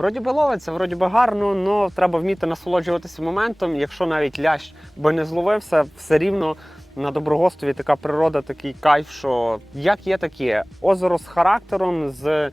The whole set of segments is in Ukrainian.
Вроді би ловиться, вроді би гарно, але треба вміти насолоджуватися моментом. Якщо навіть лящ би не зловився, все рівно на Доброгостові така природа, такий кайф, що як є, так є. Озеро з характером, з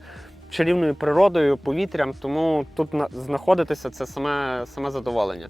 чарівною природою, повітрям, тому тут знаходитися це саме, саме задоволення.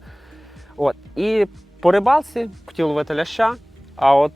От. І по рибалці хотів ловити ляща, а от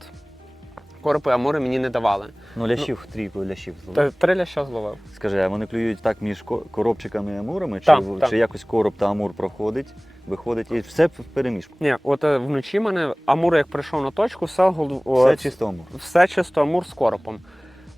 коропи амури мені не давали. Ну, лящів, трійку лящів зловив. Та Три ляща зловив. Скажи, а вони клюють так між ко- коробчиками і амурами? Чи, Так, в- так. чи якось короб та амур проходить, виходить і все в переміжку? Ні, от е, вночі мене Амур, як прийшов на точку, все, все о, чисто амур. все чисто Амур з коропом.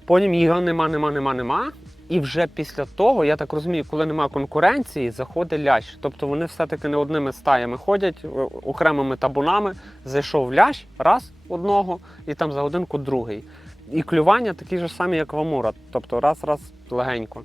Потім його нема, нема, нема, нема. І вже після того, я так розумію, коли немає конкуренції, заходить лящ. Тобто вони все-таки не одними стаями ходять, е, окремими табунами. Зайшов лящ, раз одного, і там за годинку другий. І клювання такі ж самі, як в Амура. Тобто раз-раз легенько.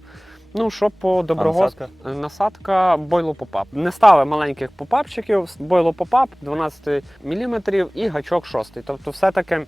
Ну, що по доброгост... насадка? насадка бойло попап. Не ставив маленьких попапчиків, бойло попап 12 мм і гачок 6. Тобто, все-таки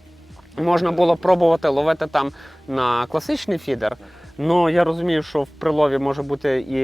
можна було пробувати ловити там на класичний фідер. Ну я розумію, що в прилові може бути і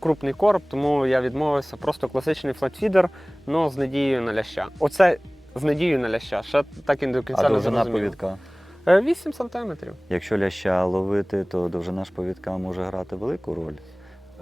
крупний короб, тому я відмовився просто класичний флетфідер, але з надією на ляща. Оце з надією на ляща. Ще так і до кінця А не довжина зрозумів. повідка? Е, 8 сантиметрів. Якщо ляща ловити, то довжина ж повідка може грати велику роль.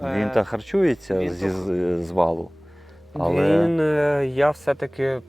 Е, Він та харчується він зі то- з- звалу. Але- Він, е, я все-таки,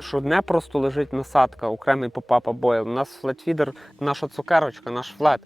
що не просто лежить насадка, окремий попапа бойл. У нас флетфідер, наша цукерочка, наш флет.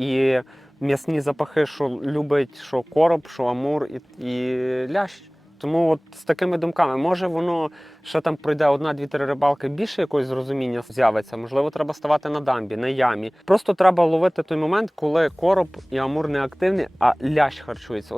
І м'ясні запахи, що любить, що короб, що амур і, і лящ. Тому от з такими думками, може воно ще там пройде одна, дві, три рибалки, більше якогось зрозуміння з'явиться. Можливо, треба ставати на дамбі, на ямі. Просто треба ловити той момент, коли короб і амур не активні, а лящ харчується.